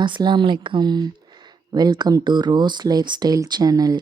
அஸ்லாம் வலைக்கம் welcome to rose life style channel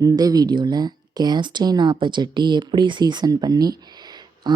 இந்த வீடியோவில் கேஸ்டைன் ஆப்பச்சட்டி எப்படி சீசன் பண்ணி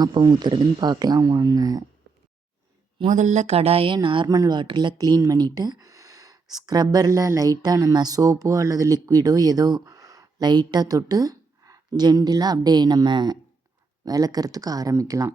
ஆப்பம் ஊற்றுறதுன்னு பார்க்கலாம் வாங்க. முதல்ல கடாயை நார்மல் வாட்டரில் க்ளீன் பண்ணிவிட்டு ஸ்க்ரப்பரில் லைட்டாக நம்ம சோப்போ அல்லது லிக்விடோ ஏதோ லைட்டாக தொட்டு ஜெண்டிலாக அப்படியே நம்ம விளக்கிறதுக்கு ஆரம்பிக்கலாம்.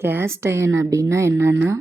கேஸ்டைன் அப்படின்னா என்னென்னா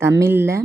தமிழில்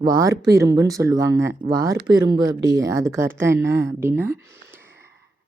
வார்ப்பு இரும்புன்னு சொல்லுவாங்க. வார்ப்பு இரும்பு அப்படி அதுக்கு அர்த்தம் என்ன அப்படின்னா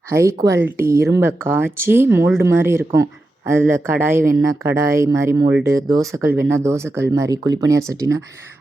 ஹை குவாலிட்டி இரும்பை காய்ச்சி மோல்டு மாதிரி இருக்கும். அதில் கடாய் வேணால் கடாய் மாதிரி மோல்டு தோசைக்கல் வேணால் தோசைக்கல் மாதிரி குழிப்பணியார் சட்டினா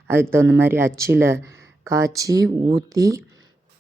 அதுக்கு தகுந்த மாதிரி அச்சில் காய்ச்சி ஊற்றி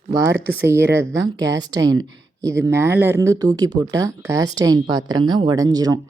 வார்த்து செய்கிறது தான் கேஸ்ட் அயன் இது மேலேருந்து தூக்கி போட்டால் கேஸ்ட் அயன் பாத்திரங்க உடஞ்சிரும்.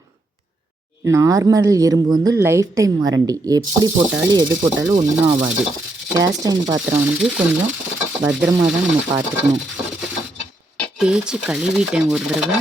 நார்மல் இரும்பு வந்து லைஃப் டைம் வாரண்டி எப்படி போட்டாலும் எது போட்டாலும் ஒன்றும் ஆகாது. கேஸ்ட் அயன் பாத்திரம் வந்து கொஞ்சம் பத்திரமா தான் நம்ம பார்த்துக்கணும். தேய்ச்சி கழுவிட்டேன் ஒரு தடவை.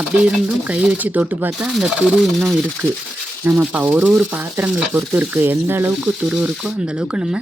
அப்படி இருந்தும் கை வச்சு தொட்டு பார்த்தா அந்த துரு இன்னும் இருக்குது நம்ம இப்போ ஒரு ஒரு பாத்திரங்களை பொறுத்து இருக்குது எந்த அளவுக்கு துரு இருக்கோ அந்த அளவுக்கு நம்ம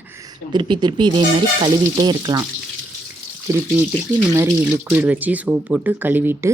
திருப்பி திருப்பி இதே மாதிரி கழுவிட்டே இருக்கலாம். திருப்பி திருப்பி இந்த மாதிரி லிக்விட் வச்சு சோப் போட்டு கழுவிட்டு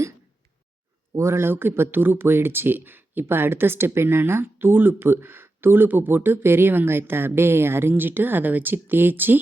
ஓரளவுக்கு இப்போ துரு போயிடுச்சு. இப்போ அடுத்த ஸ்டெப் என்னென்னா தூளுப்பு. தூளுப்பு போட்டு பெரிய வெங்காயத்தை அப்படியே அரிஞ்சிட்டு அதை வச்சு தேய்ச்சி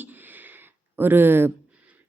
ஒரு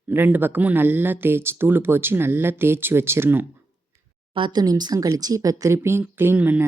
ரெண்டு பக்கமும் நல்லா தேய்ச்சி தூளுப்பு வச்சு நல்லா தேய்ச்சி வச்சிடணும் பத்து நிமிஷம் கழித்து இப்போ திருப்பியும் க்ளீன் பண்ண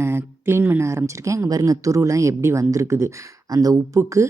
க்ளீன் பண்ண ஆரம்பிச்சிருக்கேன். இங்கே பாருங்கள் துருலாம் எப்படி வந்திருக்குது. அந்த உப்புக்கு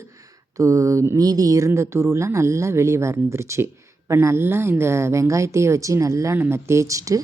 து மீதி இருந்த துருலாம் நல்லா வெளியே வந்துருச்சு. இப்போ நல்லா இந்த வெங்காயத்தையே வச்சு நல்லா நம்ம தேய்ச்சிட்டு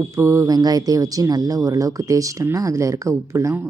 உப்பு வெங்காயத்தையே வச்சு நல்லா ஓரளவுக்கு தேய்ச்சிட்டோம்னா அதில் இருக்க உப்புலாம்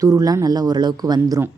துருலாம் நல்லா ஓரளவுக்கு வந்துடும்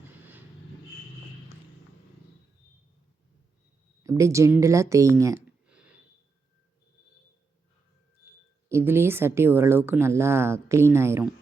அப்படியே ஜெண்டிலாக தேய்ங்க. இதுலேயே சட்டி ஓரளவுக்கு நல்லா க்ளீன் ஆயிரும்.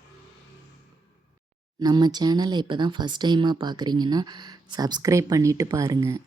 நம்ம சேனலை இப்போ தான் ஃபஸ்ட் டைமாக பார்க்குறீங்கன்னா சப்ஸ்கிரைப் பண்ணிவிட்டு பாருங்கள்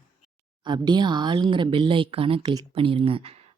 அப்படியே ஆளுங்கிற பெல் ஐக்கானை கிளிக் பண்ணிடுங்க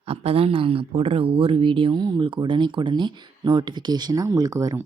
அப்போ தான் நாங்கள் போடுற ஒவ்வொரு வீடியோவும் உங்களுக்கு உடனே நோட்டிஃபிகேஷனாக உங்களுக்கு வரும்.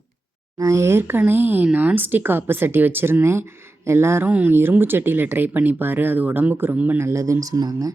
நான் ஏற்கனவே நான்ஸ்டிக் ஆப்ப சட்டி வச்சுருந்தேன். எல்லோரும் இரும்பு சட்டியில் ட்ரை பண்ணி அது உடம்புக்கு ரொம்ப நல்லதுன்னு சொன்னாங்க.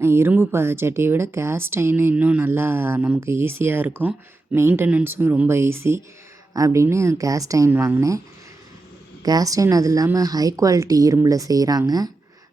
இரும்பு ப சட்டியை விட கேஸ்ட் இன்னும் நல்லா நமக்கு ஈஸியாக இருக்கும். மெயின்டெனன்ஸும் ரொம்ப ஈஸி அப்படின்னு கேஸ்ட் வாங்கினேன். கேஸ்ட் அது இல்லாமல் ஹை குவாலிட்டி இரும்பில் செய்கிறாங்க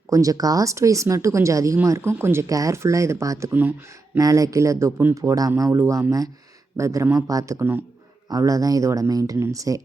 கொஞ்சம் காஸ்ட் வைஸ் மட்டும் கொஞ்சம் அதிகமாக இருக்கும். கொஞ்சம் கேர்ஃபுல்லாக இதை பார்த்துக்கணும். மேலே கீழே தொப்புன்னு போடாமல் உழுவாமல் பத்திரமா பார்த்துக்கணும். அவ்வளோதான் இதோட மெயின்டெனன்ஸே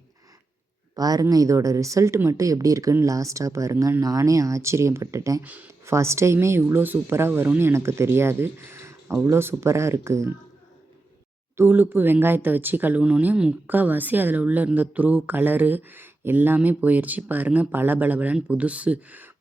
பாருங்கள் இதோட ரிசல்ட் மட்டும் எப்படி இருக்குதுன்னு லாஸ்ட்டாக பாருங்கள் நானே ஆச்சரியப்பட்டுட்டேன். ஃபஸ்ட் டைமே இவ்வளோ சூப்பராக வரும்னு எனக்கு தெரியாது. அவ்வளோ சூப்பராக இருக்குது தூளுப்பு வெங்காயத்தை வச்சு கழுவுனோடனே முக்கால்வாசி அதில் உள்ள இருந்த த்ரூ கலரு எல்லாமே போயிடுச்சு பாருங்கள் பல பலபலன்னு புதுசு.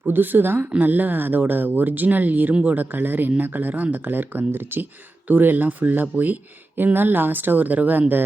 புதுசு தான் நல்ல அதோட ஒரிஜினல் இரும்போட கலர் என்ன கலரோ அந்த கலருக்கு வந்துருச்சு. துரு எல்லாம் ஃபுல்லாக போய் இருந்தாலும் லாஸ்ட்டாக ஒரு தடவை அந்த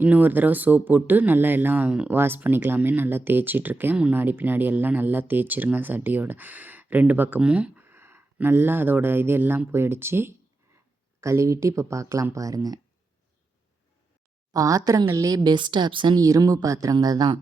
இன்னொரு தடவை சோப் போட்டு நல்லா எல்லாம் வாஷ் பண்ணிக்கலாமே நல்லா தேய்ச்சிட்ருக்கேன். முன்னாடி பின்னாடி எல்லாம் நல்லா தேய்ச்சிருங்க சட்டியோட. ரெண்டு பக்கமும் நல்லா அதோட இது எல்லாம் போயிடுச்சு. கழுவிட்டு இப்போ பார்க்கலாம் பாருங்கள் பாத்திரங்கள்லே பெஸ்ட் ஆப்ஷன் இரும்பு பாத்திரங்கள் தான்.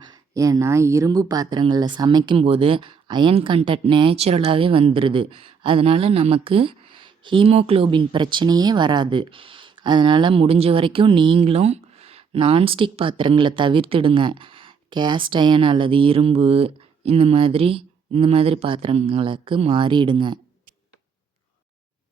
ஏன்னா இரும்பு பாத்திரங்களில் சமைக்கும்போது அயன் கண்டென்ட் நேச்சுரலாகவே வந்துடுது அதனால் நமக்கு ஹீமோக்ளோபின் பிரச்சனையே வராது. அதனால் முடிஞ்ச வரைக்கும் நீங்களும் நான்ஸ்டிக் பாத்திரங்களை தவிர்த்துடுங்க. கேஸ்ட் அயன் அல்லது இரும்பு இந்த மாதிரி இந்த மாதிரி பாத்திரங்களுக்கு மாறிடுங்க.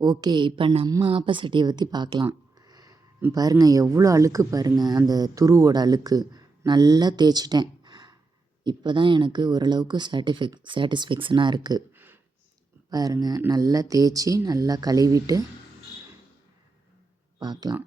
ஓகே இப்போ நம்ம ஆப்பசட்டியை பற்றி பார்க்கலாம் பாருங்கள் எவ்வளோ அழுக்கு பாருங்கள் அந்த துருவோட அழுக்கு. நல்லா தேய்ச்சிட்டேன். இப்போ தான் எனக்கு ஓரளவுக்கு சாட்டிஃபிக் சாட்டிஸ்ஃபேக்ஷனாக இருக்குது பாருங்கள் நல்லா தேய்ச்சி நல்லா கழுவிட்டு பார்க்கலாம்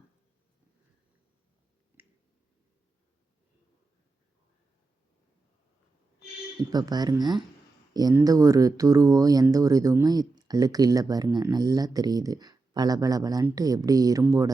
இப்போ பாருங்கள் எந்த ஒரு துருவோ எந்த ஒரு இதுவுமே அழுக்கு இல்லை பாருங்கள் நல்லா தெரியுது. பல பல பலன்ட்டு எப்படி இரும்போட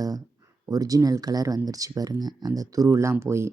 ஒரிஜினல் கலர் வந்துருச்சு பாருங்கள் அந்த துருவெலாம் போய்.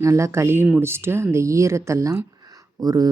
நல்லா கழுவி முடிச்சுட்டு அந்த ஈரத்தெல்லாம் ஒரு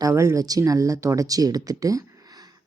டவல் வச்சு நல்லா தொடச்சி எடுத்துட்டு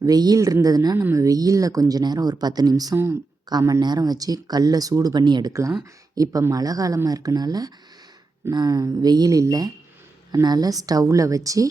வெயில் இருந்ததுன்னா நம்ம வெயிலில் கொஞ்ச நேரம் ஒரு பத்து நிமிஷம் கால் மணி நேரம் வச்சு கல்லை சூடு பண்ணி எடுக்கலாம். இப்போ மழை காலமாக இருக்கனால நான் வெயில் இல்லை. அதனால் ஸ்டவ்வில் வச்சு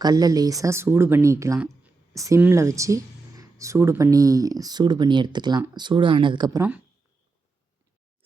கல்லை லேசாக சூடு பண்ணிக்கலாம் சிம்மில் வச்சு சூடு பண்ணி சூடு பண்ணி எடுத்துக்கலாம். சூடு ஆனதுக்கப்புறம்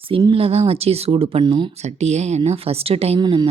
சிம்மில் தான் வச்சு சூடு பண்ணும் சட்டியை. ஏன்னா ஃபஸ்ட்டு டைமு நம்ம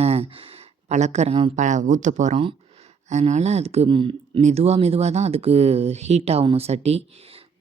பழக்கிறோம் ப ஊற்ற போகிறோம் அதனால் அதுக்கு மெதுவாக மெதுவாக தான் அதுக்கு ஹீட் ஆகணும் சட்டி.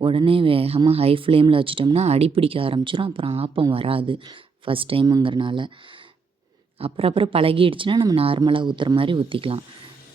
உடனே வேகமாக ஹை ஃப்ளேமில் வச்சிட்டோம்னா அடி பிடிக்க ஆரம்பிச்சிடும் அப்புறம் ஆப்பம் வராது ஃபஸ்ட் டைமுங்கிறனால அப்புறம் அப்புறம் பழகிடுச்சுன்னா நம்ம நார்மலாக ஊற்றுற மாதிரி ஊற்றிக்கலாம்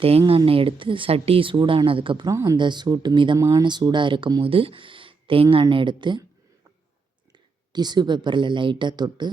தேங்காய் எண்ணெய் எடுத்து சட்டி சூடானதுக்கப்புறம் அந்த சூட்டு மிதமான சூடாக இருக்கும் போது தேங்காய் எண்ணெய் எடுத்து டிஷ்யூ பேப்பரில் லைட்டாக தொட்டு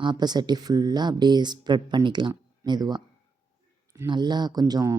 ஆப்ப சட்டி ஃபுல்லாக அப்படியே ஸ்ப்ரெட் பண்ணிக்கலாம் மெதுவாக நல்லா கொஞ்சம்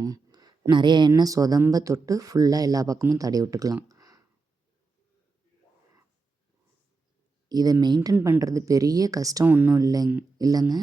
நிறைய எண்ணெய் சொதம்ப தொட்டு ஃபுல்லாக எல்லா பக்கமும் தடை விட்டுக்கலாம். இதை மெயின்டைன் பண்ணுறது பெரிய கஷ்டம் ஒன்றும் இல்லைங்க இல்லைங்க.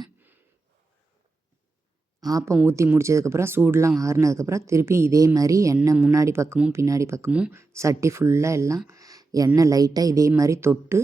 ஆப்பம் ஊற்றி முடிச்சதுக்கப்புறம் சூடெலாம் ஆறுனதுக்கப்புறம் திருப்பி இதே மாதிரி எண்ணெய் முன்னாடி பக்கமும் பின்னாடி பக்கமும் சட்டி ஃபுல்லாக எல்லாம் எண்ணெய் லைட்டாக இதே மாதிரி தொட்டு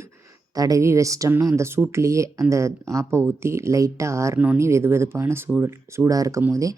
தடவி வச்சிட்டோம்னா அந்த சூட்லேயே அந்த ஆப்பம் ஊற்றி லைட்டாக ஆறினோன்னே வெது வெதுப்பான சூடு சூடாக இருக்கும் போதே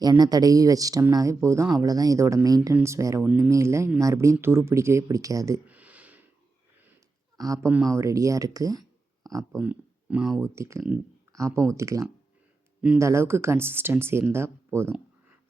எண்ணெய் தடவி வச்சிட்டோம்னாவே போதும். அவ்வளோதான் இதோட மெயின்டெனன்ஸ் வேறு ஒன்றுமே இல்லை. மறுபடியும் துரு பிடிக்கவே பிடிக்காது. ஆப்பம் மாவு ரெடியாக இருக்குது ஆப்பம் மாவு ஊற்றிக்க ஆப்பம் ஊற்றிக்கலாம் இந்த அளவுக்கு கன்சிஸ்டன்சி இருந்தால் போதும்.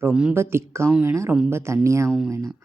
ரொம்ப திக்காகவும் வேணாம் ரொம்ப தண்ணியாகவும் வேணாம்.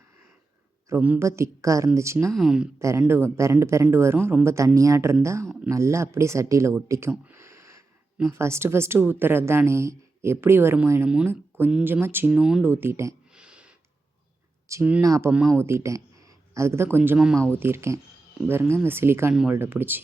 ரொம்ப திக்காக இருந்துச்சுன்னா பிரண்டு பிரண்டு பிரண்டு வரும். ரொம்ப தண்ணியாட்டு இருந்தால் நல்லா அப்படியே சட்டியில் ஒட்டிக்கும். நான் ஃபஸ்ட்டு ஃபஸ்ட்டு ஊற்றுறது தானே. எப்படி வருமோ என்னமோன்னு கொஞ்சமாக சின்னோண்டு ஊற்றிட்டேன் சின்ன அப்பமாக ஊற்றிட்டேன் அதுக்கு தான் கொஞ்சமாக மாவு ஊற்றிருக்கேன் பாருங்க இந்த சிலிக்கான் மோல்டை பிடிச்சி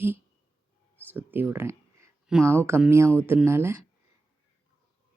சுற்றி விட்றேன். மாவு கம்மியாக ஊற்றுனால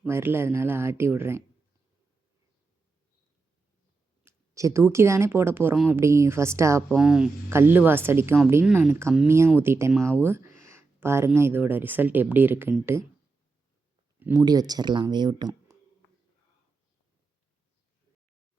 வரல அதனால் ஆட்டி விடுறேன். சரி தூக்கி தானே போட போகிறோம் அப்படி ஃபஸ்ட்டு ஆப்போம் கல் வாசடிக்கும் அப்படின்னு நான் கம்மியாக ஊற்றிட்டேன் மாவு. பாருங்கள் இதோட ரிசல்ட் எப்படி இருக்குன்ட்டு. மூடி வச்சிடலாம் வேவட்டும்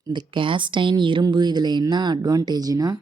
இந்த கேஸ்டைன் இரும்பு இதில் என்ன அட்வான்டேஜ்னால்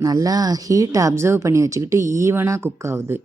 நல்லா ஹீட்டை அப்சர்வ் பண்ணி வச்சுக்கிட்டு ஈவனாக குக் ஆகுது.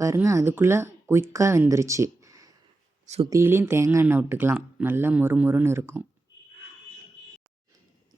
பாருங்கள் அதுக்குள்ளே குயிக்காக வெந்துருச்சு. சுற்றிலையும் தேங்காய் எண்ணெய் விட்டுக்கலாம். நல்லா மொறு மொறுன்னு இருக்கும்.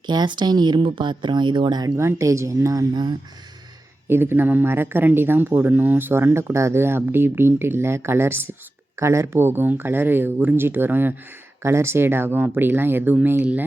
கேஸ்டைன் இரும்பு பாத்திரம் இதோட அட்வான்டேஜ் என்னன்னா இதுக்கு நம்ம மரக்கரண்டி தான் போடணும். சுரண்டக்கூடாது அப்படி இப்படின்ட்டு இல்லை. கலர்ஸ் கலர் போகும். கலர் உறிஞ்சிட்டு வரும். கலர் ஷேட் ஆகும். அப்படிலாம் எதுவுமே இல்லை.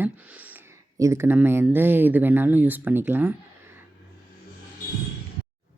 இதுக்கு நம்ம எந்த இது வேணாலும் யூஸ் பண்ணிக்கலாம்.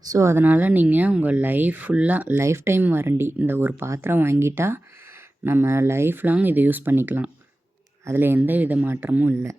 ஸோ அதனால் நீங்கள் உங்கள் லைஃப் ஃபுல்லாக லைஃப் டைம் வாரண்டி இந்த ஒரு பாத்திரம் வாங்கிட்டால் நம்ம லைஃப் லாங் இதை யூஸ் பண்ணிக்கலாம். அதில் எந்த வித மாற்றமும் இல்லை.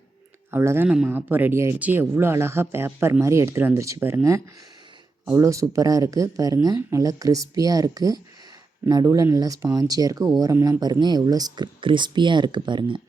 அவ்வளோதான் நம்ம ஆப்பம் ரெடி ஆகிடுச்சி எவ்வளோ அழகாக பேப்பர் மாதிரி எடுத்துகிட்டு வந்துருச்சு பாருங்கள் அவ்வளோ சூப்பராக இருக்குது பாருங்கள் நல்லா கிறிஸ்பியாக இருக்குது நடுவில் நல்லா ஸ்பாஞ்சியாக இருக்குது ஓரம்லாம் பாருங்கள் எவ்வளோ கிறிஸ்பியாக இருக்குது பாருங்கள்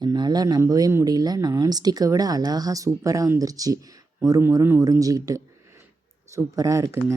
என்னால் நம்பவே முடியல. நான்ஸ்டிக்கை விட அழகாக சூப்பராக வந்துருச்சு. மொறு மொறுன்னு உறிஞ்சிக்கிட்டு. சூப்பராக இருக்குங்க.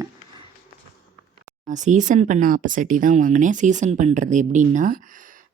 நான் சீசன் பண்ண ஆப்ப சட்டி தான் வாங்கினேன். சீசன் பண்ணுறது எப்படின்னா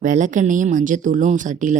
விளக்கெண்ணையும் மஞ்சத்தூளும் சட்டியில்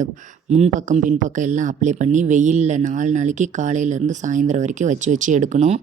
முன்பக்கம் பின்பக்கம் எல்லாம் அப்ளை பண்ணி வெயிலில் நாலு நாளைக்கு காலையிலேருந்து சாயந்தரம் வரைக்கும் வச்சு வச்சு எடுக்கணும்.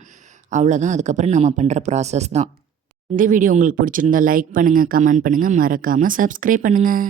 அவ்வளோதான் அதுக்கப்புறம் நம்ம பண்ணுற ப்ராசஸ் தான். இந்த வீடியோ உங்களுக்கு பிடிச்சிருந்தா லைக் பண்ணுங்கள் கமெண்ட் பண்ணுங்கள் மறக்காமல் சப்ஸ்கிரைப் பண்ணுங்கள்